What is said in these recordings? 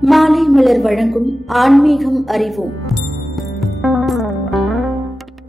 மாலை மலர் வழங்கும் ஆன்மீகம் அறிவோம்.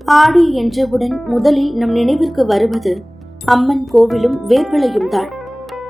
ஆடி என்றவுடன் முதலில் நம் நினைவிற்கு வருவது அம்மன் கோவிலும் வேப்பிலையும் தான்.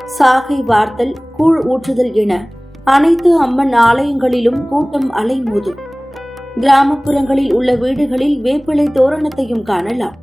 சாகை வார்த்தல் கூழ் ஊற்றுதல் என அனைத்து அம்மன் ஆலயங்களிலும் கூட்டம் அலைமோதும் கிராமப்புறங்களில் உள்ள வீடுகளில் வேப்பிலை தோரணத்தையும் காணலாம்.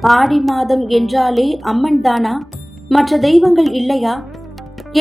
ஆடி மாதம் என்றாலே அம்மன் தானா? மற்ற தெய்வங்கள் இல்லையா?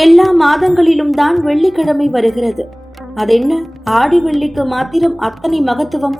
எல்லா மாதங்களிலும் தான் வெள்ளிக்கிழமை வருகிறது. அதென்ன? ஆடி வெள்ளிக்கு மாத்திரம் அத்தனை மகத்துவம்?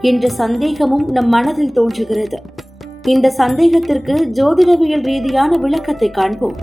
என்ற சந்தேகமும் நம் மனதில் தோன்றுகிறது. இந்த சந்தேகத்திற்கு ஜோதிடவியல் ரீதியான விளக்கத்தை காண்போம்.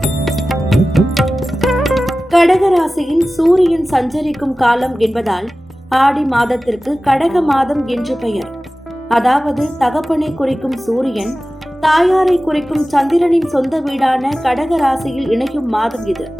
கடகராசியில் சூரியன் சஞ்சரிக்கும் காலம் என்பதால் ஆடி மாதத்திற்கு கடக மாதம் என்று பெயர். அதாவது தகப்பனை குறிக்கும் சூரியன் தாயாரை குறிக்கும் சந்திரனின் சொந்த வீடான கடக ராசியில் இணையும் மாதம் இது.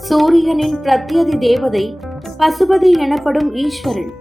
சூரியனின் பிரத்யதி தேவதை பசுபதி எனப்படும் ஈஸ்வரன்.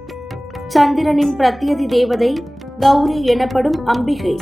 சந்திரனின் பிரத்யதி தேவதை கௌரி எனப்படும் அம்பிகை.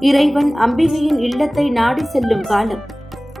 இறைவன் அம்பிகையின் இல்லத்தை நாடி செல்லும் காலம்.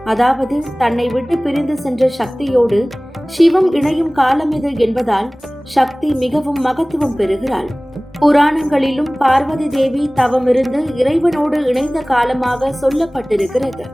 அதாவது தன்னை விட்டு பிரிந்து சென்ற சக்தியோடு சிவம் இணையும் காலம் இது என்பதால் சக்தி மிகவும் மகத்துவம் பெறுகிறாள். புராணங்களிலும் பார்வதி தேவி தவமிருந்து இறைவனோடு இணைந்த காலமாக சொல்லப்பட்டிருக்கிறது.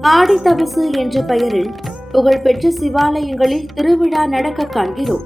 ஆடி தபசு என்ற பெயரில் புகழ்பெற்ற சிவாலயங்களில் திருவிழா நடக்க காண்கிறோம்.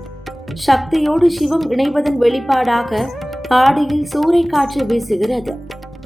சக்தியோடு சிவம் இணைவதன் வெளிப்பாடாக ஆடியில் சூறை காற்று வீசுகிறது.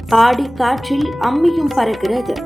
ஆடி காற்றில் அம்மியும் பறக்கிறது.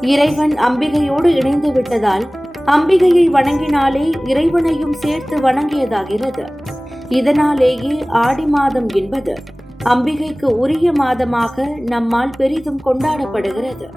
இறைவன் அம்பிகையோடு இணைந்து விட்டதால் அம்பிகையை வணங்கினாலே இறைவனையும் சேர்த்து வணங்கியதாகிறது. இதனாலேயே ஆடி மாதம் என்பது அம்பிகைக்கு உரிய மாதமாக நம்மால் பெரிதும் கொண்டாடப்படுகிறது.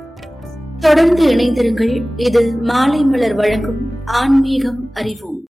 தொடர்ந்து இணைந்திருங்கள். இது மாலை மலர் வழங்கும் ஆன்மீகம் அறிவோம்.